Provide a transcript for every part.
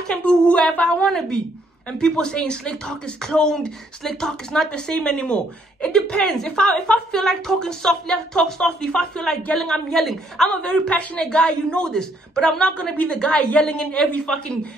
I can be whoever I want to be. And people saying Slik Talk is cloned, Slik Talk is not the same anymore. It depends. If I if I feel like talking softly, I talk softly. If I feel like yelling, I'm yelling. I'm a very passionate guy, you know this. But I'm not gonna be the guy yelling in every fucking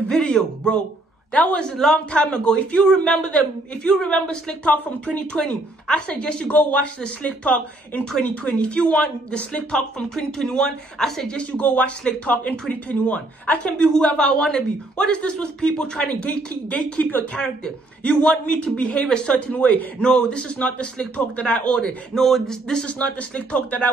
video, bro. That was a long time ago. If you remember them, if you remember Slik Talk from 2020, I suggest you go watch the Slik Talk in 2020. If you want the Slik Talk from 2021, I suggest you go watch Slik Talk in 2021. I can be whoever I want to be. What is this with people trying to gatekeep, gatekeep your character? You want me to behave a certain way. No, this is not the Slik Talk that I ordered. No, this, this is not the Slik Talk that I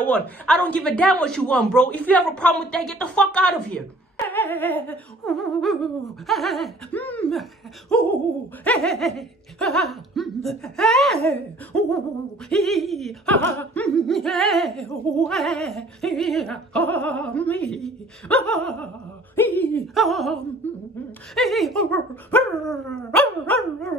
want. I don't give a damn what you want, bro. If you have a problem with that, get the fuck out of here.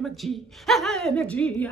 Mac G, McG,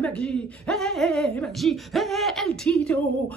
Mac G, McG, El Tito,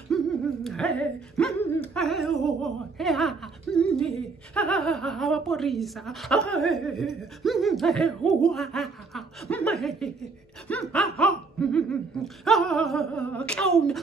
Clown,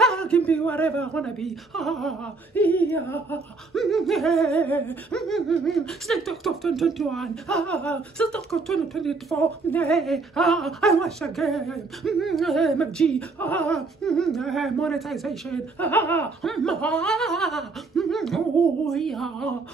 I can be. Whatever I wanna be. Mm-hmm. Snake Talk 2021, Snake Talk 2024, I watch a game, mm-hmm. Mac G, mm-hmm. monetization, oh yeah, oh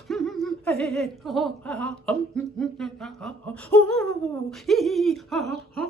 yeah.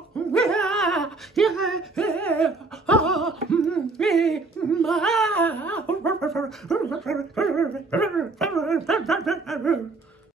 my